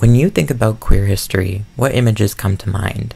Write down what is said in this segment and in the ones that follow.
When you think about queer history, what images come to mind?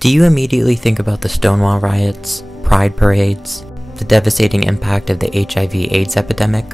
Do you immediately think about the Stonewall riots, pride parades, the devastating impact of the HIV AIDS epidemic?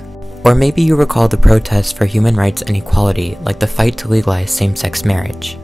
Or maybe you recall the protests for human rights and equality, like the fight to legalize same sex marriage.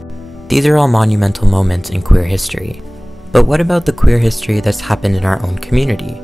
These are all monumental moments in queer history. But what about the queer history that's happened in our own community?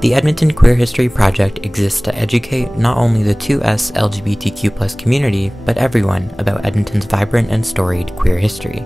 The Edmonton Queer History Project exists to educate not only the 2S LGBTQ community, but everyone about Edmonton's vibrant and storied queer history.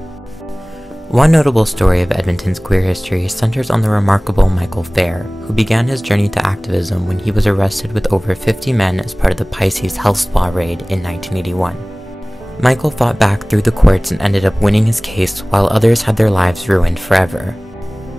One notable story of Edmonton's queer history centers on the remarkable Michael Phair, who began his journey to activism when he was arrested with over 50 men as part of the Pisces Health Spa raid in 1981. Michael fought back through the courts and ended up winning his case while others had their lives ruined forever.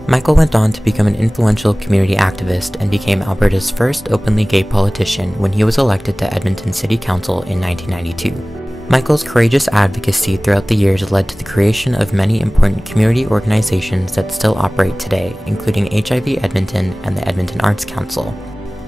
Michael went on to become an influential community activist and became Alberta's first openly gay politician when he was elected to Edmonton City Council in 1992. Michael's courageous advocacy throughout the years led to the creation of many important community organizations that still operate today, including HIV Edmonton and the Edmonton Arts Council.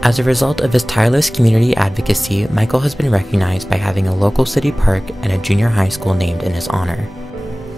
As a result of his tireless community advocacy, Michael has been recognized by having a local city park and a junior high school named in his honor.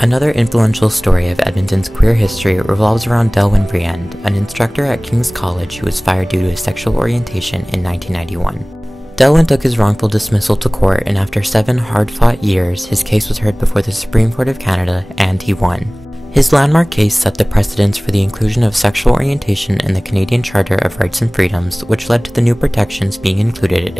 Another influential story of Edmonton's queer history revolves around Delwin Vriend, an instructor at King's College who was fired due to his sexual orientation in 1991. Delwyn took his wrongful dismissal to court, and after seven hard fought years, his case was heard before the Supreme Court of Canada, and he won. His landmark case set the precedence for the inclusion of sexual orientation in the Canadian Charter of Rights and Freedoms, which led to the new protections being included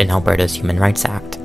in Alberta's Human Rights Act.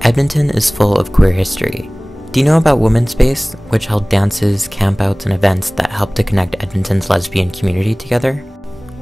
Edmonton is full of queer history. Do you know about Women's Space, which held dances, campouts, and events that helped to connect Edmonton's lesbian community together?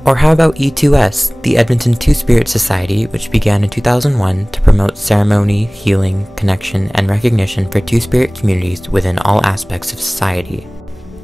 Or how about E2S, the Edmonton Two Spirit Society, which began in 2001 to promote ceremony, healing, connection, and recognition for Two Spirit communities within all aspects of society?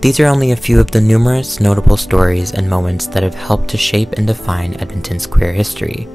These are only a few of the numerous notable stories and moments that have helped to shape and define Edmonton's queer history.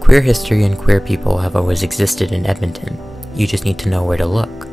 Queer history and queer people have always existed in Edmonton. You just need to know where to look.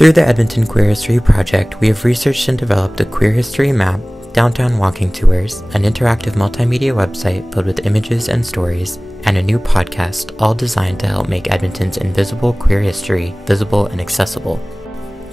Through the Edmonton Queer History Project, we have researched and developed a queer history map, downtown walking tours, an interactive multimedia website filled with images and stories, and a new podcast, all designed to help make Edmonton's invisible queer history visible and accessible.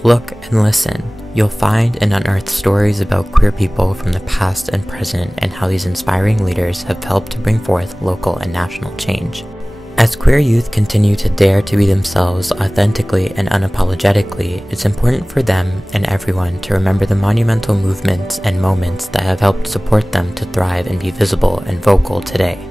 Look and listen. You'll find and unearth stories about queer people from the past and present and how these inspiring leaders have helped to bring forth local and national change. As queer youth continue to dare to be themselves authentically and unapologetically, it's important for them and everyone to remember the monumental movements and moments that have helped support them to thrive and be visible and vocal today.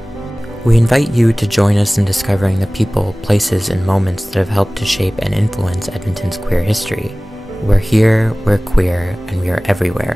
We invite you to join us in discovering the people, places, and moments that have helped to shape and influence Edmonton's queer history. We're here, we're queer, and we are everywhere.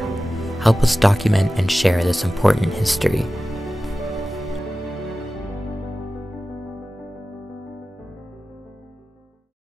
Help us document and share this important history.